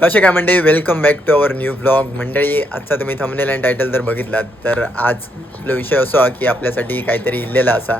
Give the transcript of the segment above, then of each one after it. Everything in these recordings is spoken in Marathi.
कसे काय मंडळी? Welcome back to our new blog मंडळी आजचा तुम्ही थंबनेल आणि टायटल जर बघितलात तर आज आपला विषय असो हा की आपल्यासाठी काहीतरी इल्लेला असा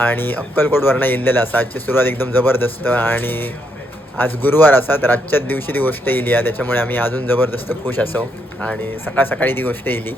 आणि अक्कलकोटवरनं इल्लेला असा. आजची सुरुवात एकदम जबरदस्त आणि आज गुरुवार असा तर आजच्याच दिवशी ती गोष्ट येईल आहे. त्याच्यामुळे आम्ही अजून जबरदस्त खुश असो आणि सकाळ सकाळी ती गोष्ट येईल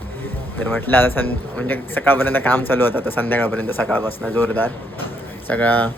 तर म्हटलं आता सं म्हणजे सकाळपर्यंत काम चालू होतं तर संध्याकाळपर्यंत सकाळपासून जोरदार. सगळा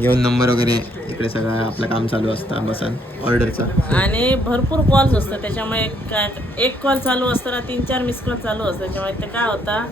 येऊन नंबर वगैरे इकडे सगळं आपलं काम चालू असतं बसन ऑर्डरचं. आणि भरपूर कॉल्स असतात त्याच्यामुळे काय एक कॉल चालू असताना तीन चार मिस कॉल चालू असतात. त्याच्यामुळे ते काय होता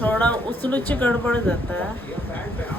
थोडा उचलूची गडबड जाता.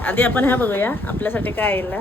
आधी आपण ह्या बघूया आपल्यासाठी काय येईल.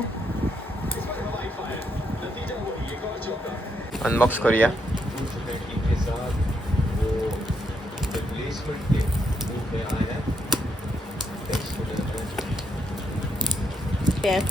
अनबॉक्स करूया.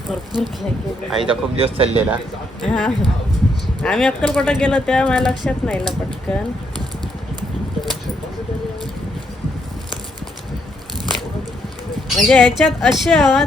भरपूर केलं आईचा खूप दिवस चाललेला. हा. आम्ही अक्कलकोटा गेलो तेव्हा माझ्या लक्षात नाही ना पटकन. म्हणजे ह्याच्यात अशा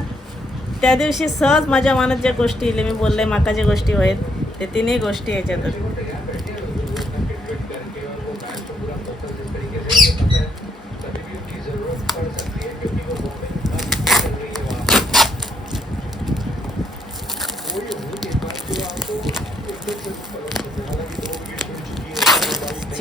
त्या दिवशी सहज माझ्या मनात ज्या गोष्टी मी बोलले माका ज्या गोष्टी आहेत ते तिन्ही गोष्टी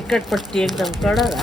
ह्याच्यात चिकटपट्टी एकदम कडक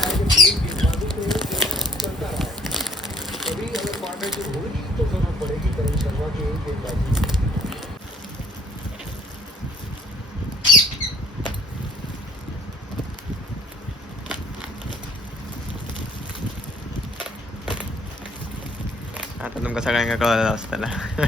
आता तुमका सगळ्यांका कळलं असताना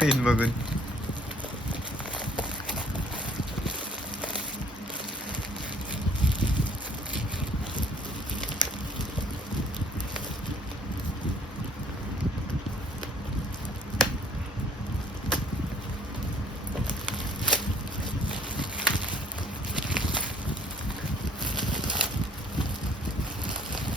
पिन बघून.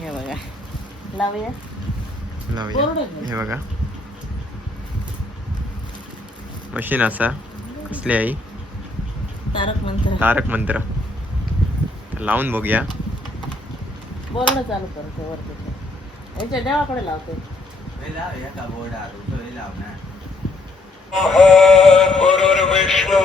हे बघा. लावूया. लावूया. हे बघा. मशीन असा. कसली आई? तारक मंत्र. तारक मंत्र. तर लावून बघूया. बोर्ड चालू करते वरती ते. ह्याच्या देवाकडे लावते. गुरुर्विष्णु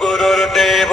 गुरुर्देव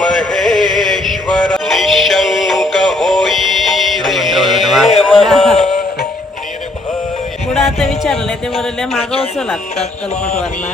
महेश्वर निशंक होई. पुढे आता विचारलंय ते बोलले मागं उचल लागतात कलपटवरना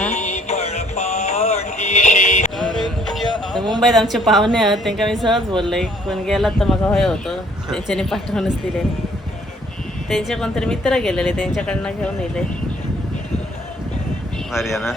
मुंबईत आमचे पाहुणे आहेत त्यांना मी सहज बोलले कोण गेला तर मग होय होतं. त्यांच्यानी पाठवूनच दिले त्यांचे कोणतरी मित्र गेलेले त्यांच्याकडनं घेऊन येले. ना?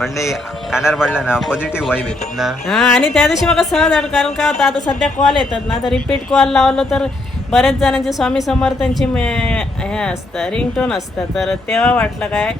म्हणजे कानार पडला ना पॉझिटिव्ह वाईब येतात ना. हा आणि त्या दिवशी मग सहज आड कारण काय होतं? आता सध्या कॉल येतात ना तर रिपीट कॉल लावलं तर बऱ्याच जणांचे स्वामी समर्थांची मे- हे असतं रिंगटोन असतं. तर तेव्हा वाटलं काय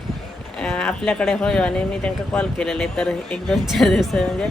अं, आपल्याकडे होय आणि मी त्यांना कॉल केलेले. तर एक दोन चार दिवस म्हणजे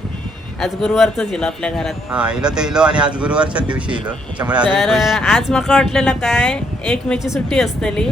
आज गुरुवारचंच येईल आपल्या घरात. हा इलो ते इलो आणि आज गुरुवारच्याच दिवशी इलो त्याच्यामुळे अजून तर खुश. आज मका वाटलेलं काय एक मेची सुट्टी असतली.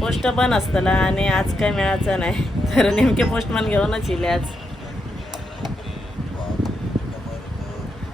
पोस्ट बंद असतला आणि आज काय मिळायचं नाही. तर नेमके पोस्टमॅन घेऊनच येईल आज.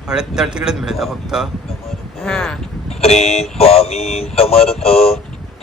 हळद तर तिकडेच मिळतं फक्त. हां. श्री स्वामी समर्थ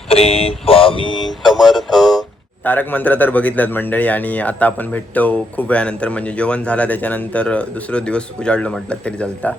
श्री स्वामी समर्थ. तारक मंत्र तर बघितलं मंडळी आणि आता आपण भेटतो खूप वेळानंतर म्हणजे जेवण झाला त्याच्यानंतर दुसरं दिवस उजाडलं म्हटलं तरी चालता.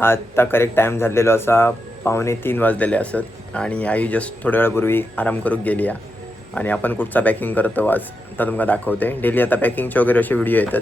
आता करेक्ट टाईम झालेलो असा. पावणे तीन वाजलेले असत आणि आई जस्ट थोड्या वेळापूर्वी आराम करून गेली आहे. आणि आपण कुठचा पॅकिंग करतो आज आता तुम्हाला दाखवते. डेली आता पॅकिंगचे वगैरे असे व्हिडिओ येतात.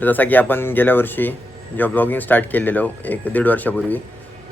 तर जसा की आपण गेल्या वर्षी जेव्हा ब्लॉगिंग स्टार्ट केलेलो एक दीड वर्षापूर्वी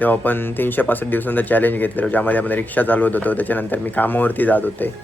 तेव्हा आपण तीनशे पासष्ट दिवसांचा चॅलेंज घेतलेलो ज्यामध्ये आपण रिक्षा चालवत होतो. त्याच्यानंतर मी कामावरती जात होते.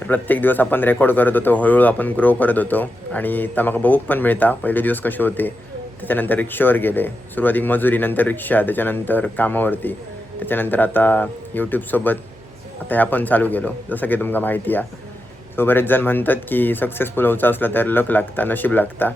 तर प्रत्येक दिवस आपण रेकॉर्ड करत होतो हळूहळू आपण ग्रो करत होतो. आणि आता मला बघूक पण मिळता पहिले दिवस कसे होते. त्याच्यानंतर रिक्षावर गेले. सुरुवातीक मजुरी नंतर रिक्षा त्याच्यानंतर कामावरती. त्याच्यानंतर आता यूट्यूबसोबत आता ह्या पण चालू केलो. जसं की तुमका माहिती आहे. सो बरेच जण म्हणतात की सक्सेसफुल व्हायचं असलं तर लक लागता नशीब लागता.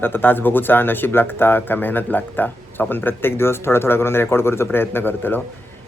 तर आता तास बघूचा नशीब लागता का मेहनत लागता. सो आपण प्रत्येक दिवस थोडा थोडा करून रेकॉर्ड करूचा प्रयत्न करतलो.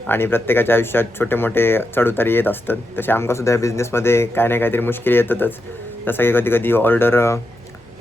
आणि प्रत्येकाच्या आयुष्यात छोटे मोठे चढउतारी येत असतात. तसे आमकासुद्धा या बिझनेसमध्ये काय नाही काहीतरी मुश्किल येतातच. जसं की कधी कधी ऑर्डर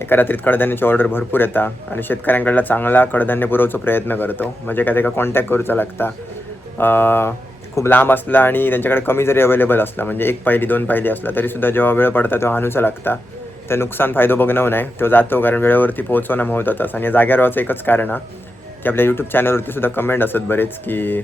एका रात्रीत कडधान्याची ऑर्डर भरपूर येतात आणि शेतकऱ्यांकडला चांगला कडधान्य पुरवचा प्रयत्न करतो. म्हणजे काय त्याला कॉन्टॅक्ट करूचा लागता. खूप लांब असला आणि त्यांच्याकडे कमी जरी अवेलेबल असला म्हणजे एक पायली दोन पायली असला तरी सुद्धा जेव्हा वेळ पडता तेव्हा आणूचा लागता. तर नुकसान फायदो बघणं नाही तो जातो कारण वेळेवरती पोहोचवणं महत्त्वाचं आणि या जाग्यावर व्हायचं एकच कारण आहे की आपल्या यूट्यूब चॅनलवरती सुद्धा कमेंट असत बरेच की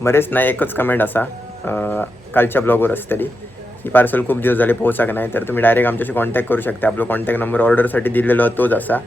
बरेच नाही एकच कमेंट असा कालच्या ब्लॉगवर तरी की पार्सल खूप दिवस झाले पोहोचाक नाही. तर तुम्ही डायरेक्ट आमच्याशी कॉन्टॅक्ट करू शकता. आपला कॉन्टॅक्ट नंबर ऑर्डरसाठी दिलेला तोच असा.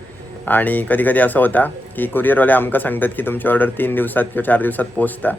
आणि कधी कधी असं होता की कुरिअरवाले आमका सांगतात की तुमची ऑर्डर तीन दिवसात किंवा चार दिवसात पोहोचता.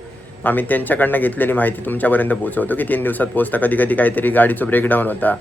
आम्ही त्यांच्याकडनं घेतलेली माहिती तुमच्यापर्यंत पोहोचवतो की तीन दिवसात पोहोचता. कधी कधी काहीतरी गाडीचं ब्रेकडाऊन होता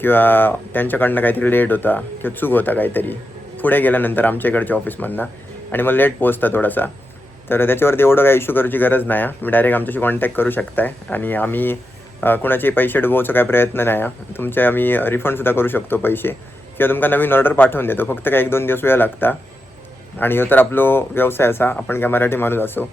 किंवा त्यांच्याकडनं काहीतरी लेट होता किंवा चूक होता काहीतरी. पुढे गेल्यानंतर आमच्या इकडच्या ऑफिसमधनं आणि मग लेट पोहोचता थोडासा. तर त्याच्यावरती एवढं काही इश्यू करायची गरज नाही आहे. तुम्ही डायरेक्ट आमच्याशी कॉन्टॅक्ट करू शकताय. आणि आम्ही कुणाचे पैसे डुबवायचा काय प्रयत्न नाही आहे. तुमचे आम्ही रिफंडसुद्धा करू शकतो पैसे. किंवा तुमका नवीन ऑर्डर पाठवून देतो फक्त काय एक दोन दिवस वेळ लागता. आणि ह्यो तर आपलो व्यवसाय असा आपण काय मराठी माणूस असो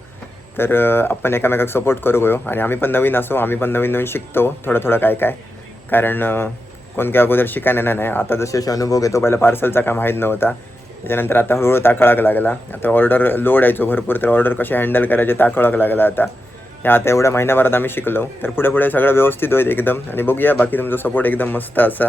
तर आपण एकामेकाक सपोर्ट करू गयो आणि आम्ही पण नवीन असो आम्ही पण नवीन नवीन शिकतो थोडं थोडं काय काय. कारण कोण काय अगोदर शिकायला नाही नाही. आता जसे जसे अनुभव घेतो पहिला पार्सलचा काय माहीत नव्हता. त्याच्यानंतर आता हळूहळू ताकळाक लागला. आता ऑर्डर लोड यायचो भरपूर तर ऑर्डर कसे हँडल करायचे ताकळाक लागला आता. हे आता एवढ्या महिन्याभरात आम्ही शिकलो. तर पुढे पुढे सगळं व्यवस्थित होईल एकदम. आणि बघूया बाकी तुमचा सपोर्ट एकदम मस्त असा.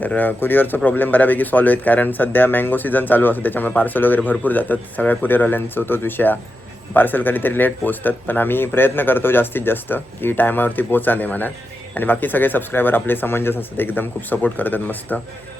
तर कुरिअरचा प्रॉब्लेम बऱ्यापैकी सॉल्व्ह आहेत कारण सध्या मँगो सीझन चालू असतो त्याच्यामुळे पार्सल वगैरे भरपूर जातात. सगळ्या कुरिअरवाल्यांचा तोच विषय आहे. पार्सल कधीतरी लेट पोहोचतात पण आम्ही प्रयत्न करतो जास्तीत जास्त की टायमावरती पोचा नाही म्हणा. आणि बाकी सगळे सबस्क्रायबर आपले समंजस असतात एकदम खूप सपोर्ट करतात मस्त.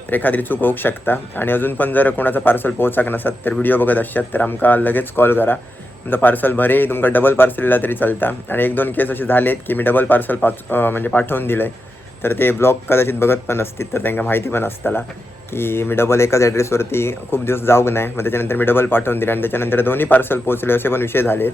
तर एखादी चूक होऊ शकता. आणि अजून पण जर कोणाचं पार्सल पोहोचाक नसत तर व्हिडिओ बघत असतात तर आमका लगेच कॉल करा. तुमचं पार्सल भरे तुमका डबल पार्सल दिला तरी चालता. आणि एक दोन केस असे झालेत की मी डबल पार्सल पाच म्हणजे पाठवून दिलं आहे तर ते ब्लॉग कदाचित बघत पण असतील तर त्यांना माहिती पण असताला की मी डबल एकाच ॲड्रेसवरती खूप दिवस जाऊ नाही मग त्याच्यानंतर मी डबल पाठवून दिले आणि त्याच्यानंतर दोन्ही पार्सल पोचले असे पण विषय झाले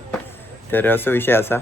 तर असं विषय असा.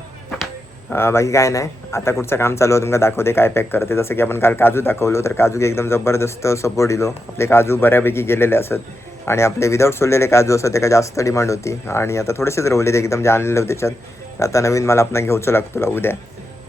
बाकी काय नाही. आता कुठचं काम चालू आहे तुमका दाखवते काय पॅक करते. जसं की आपण काल काजू दाखवलो तर काजू एकदम जबरदस्त सपोर्ट दिलो. आपले काजू बऱ्यापैकी गेलेले असत. आणि आपले विदाऊट सोडलेले काजू असत त्याका जास्त डिमांड होती. आणि आता थोडेसेच रवले ते एकदम जे आणलेले होते त्याच्यात. आता नवीन मला आपण घेऊचं लागतो उद्या.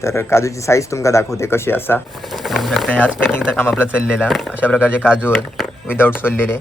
तर काजूची साईज तुमका दाखवते कशी असा. बघू शकता ह्याच पॅकिंगचं काम आपलं चाललेलं. अशा प्रकारचे काजू आहेत विदाऊट सोललेले.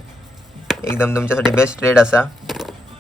एकदम तुमच्यासाठी बेस्ट रेट असा.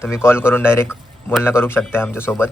तुम्ही कॉल करून डायरेक्ट बोलणं करू शकता आमच्यासोबत.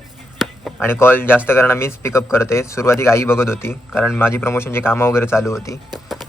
आणि कॉल जास्त कारण मीच पिकअप करते. सुरुवातीक आई बघत होती कारण माझी प्रमोशनची कामं वगैरे चालू होती.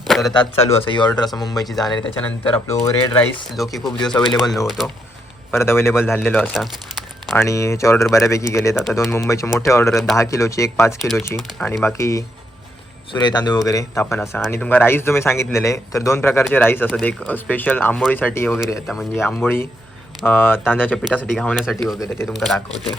तर त्यात चालू असं ही ऑर्डर असं मुंबईची जाणार. त्याच्यानंतर आपलो रेड राईस जो की खूप दिवस अवेलेबल नव्हतो परत अवेलेबल झालेलो असा. आणि ह्याचे ऑर्डर बऱ्यापैकी गेलेत. आता दोन मुंबईचे मोठे ऑर्डर आहेत. दहा किलोची एक पाच किलोची आणि बाकी सुरे तांदूळ वगैरे तापण असा. आणि तुमका राईस जो मी सांगितलेले तर दोन प्रकारचे राईस असतात. एक स्पेशल आंबोळीसाठी वगैरे येतं. म्हणजे आंबोळी तांदळाच्या पिठासाठी घावण्यासाठी वगैरे ते तुमका दाखवते.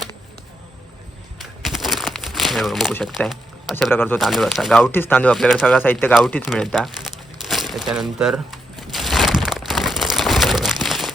हे बघू शकताय. अशा प्रकारचा तांदूळ असा. गावठीच तांदूळ आपल्याकडे. सगळं साहित्य गावठीच मिळतं. त्याच्यानंतर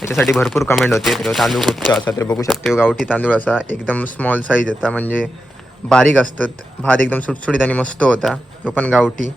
याच्यासाठी भरपूर कमेंट होते. तर तांदूळ कुठचा असा तर बघू शकते हो, गावठी तांदूळ असा एकदम स्मॉल साईज होता म्हणजे बारीक असतात. भात एकदम सुटसुटीत आणि मस्त होता तो पण गावठी.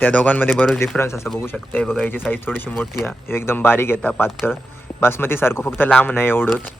त्या दोघांमध्ये बरोच डिफरन्स असं बघू शकता बघा याची साईज थोडीशी मोठी आहे. एकदम बारीक येतात पातळ. बासमतीसारखं फक्त लांब नाही एवढंच.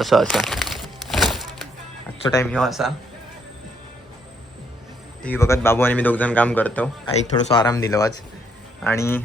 असं असं. आजचा टाईम ह्यो असा. टी व्ही बघत बाबू आणि मी दोघजण काम करतो. आईक थोडंसं आराम दिलो आज. आणि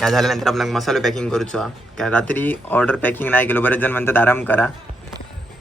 या झाल्यानंतर आपल्याला मसालो पॅकिंग करूचो. कारण रात्री ऑर्डर पॅकिंग नाही केलो बरेच जण म्हणतात आराम करा.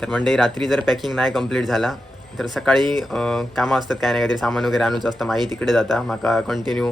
तर म्हणजे रात्री जर पॅकिंग नाही कंप्लीट झाला तर सकाळी कामं असतात काय नाही काहीतरी सामान वगैरे आणूचं असतं माही तिकडे जाता माका कंटिन्यू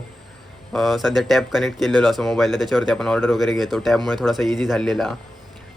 सध्या टॅब कनेक्ट केलेलो असं मोबाईलला त्याच्यावरती आपण ऑर्डर वगैरे घेतो. टॅबमुळे थोडासा इझी झालेला.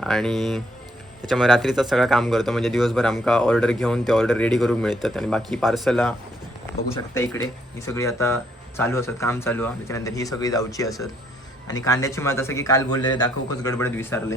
आणि त्याच्यामुळे रात्रीचं सगळं काम करतो म्हणजे दिवसभर आमका ऑर्डर घेऊन ते ऑर्डर रेडी करून मिळतात. आणि बाकी पार्सलला बघू शकता इकडे. ही सगळी आता चालू असत काम चालू. आहे त्याच्यानंतर ही सगळी जाऊची असत. आणि कांद्याची मला जसं की काल बोललेले दाखवूकच गडबडीत विसरले.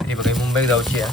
आणि बघा ही मुंबई जाऊची आहे.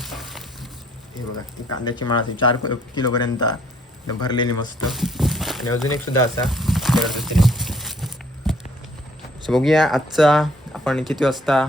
हे बघा ही कांद्याची माळ असेल चार किलोपर्यंत भरलेली मस्त. आणि अजून एक सुद्धा असा. दुसरी सो बघूया आजचा आपण किती वाजता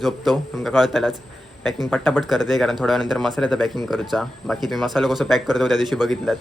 झोपतो तुमका कळतालाच पॅकिंग पट्टापट करते कारण थोड्या वेळानंतर मसाल्याचं पॅकिंग करूचा. बाकी तुम्ही मसाला कसं पॅक करतो त्या दिवशी बघितलात.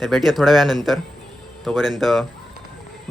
तर भेटूया थोड्या वेळानंतर. तोपर्यंत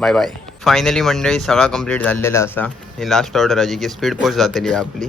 बाय बाय फायनली मंडळी सगळा कंप्लीट झालेला असा. ही लास्ट ऑर्डर आहे की स्पीड पोस्ट जातली आपली.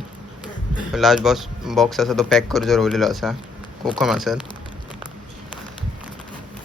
लास्ट बॉक्स बॉक्स असा तो पॅक करूचो रोवलेलो असा. कोकम असत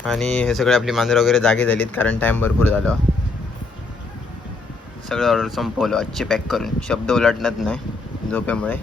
आणि हे सगळे आपली मांजरं वगैरे जागे झालीत कारण टाईम भरपूर झालं. सगळं ऑर्डर संपवलं. आजचे पॅक करून. शब्द उलटणार नाही झोपेमुळे.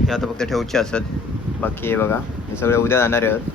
हे आता फक्त ठेवचे असत. बाकी हे बघा. हे सगळे उद्या जाणारे आहेत.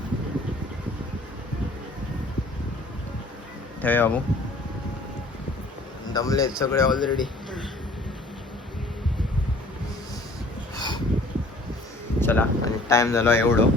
ठेवूया बाबू. दमले सगळे ऑलरेडी चला आणि टाइम झाला एवढं.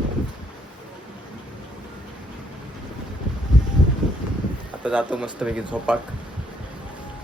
आता जातो मस्तपैकी झोपाक.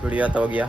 व्हिडिओ आता बघूया.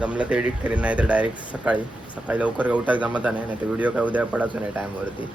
जमलं तर एडिट करेन नाही तर डायरेक्ट सकाळी. सकाळी लवकर उठाक जमता नाही नाही तर व्हिडिओ काय उद्या पडायचो नाही टाईमवरती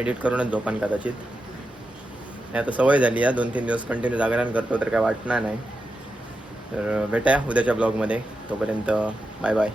एडिट करूनच झोपान कदाचित. नाही आता सवय झाली आहे. दोन तीन दिवस कंटिन्यू जागरण करतो तर काय वाटणार नाही. तर भेटाया उद्याच्या ब्लॉगमध्ये तोपर्यंत बाय बाय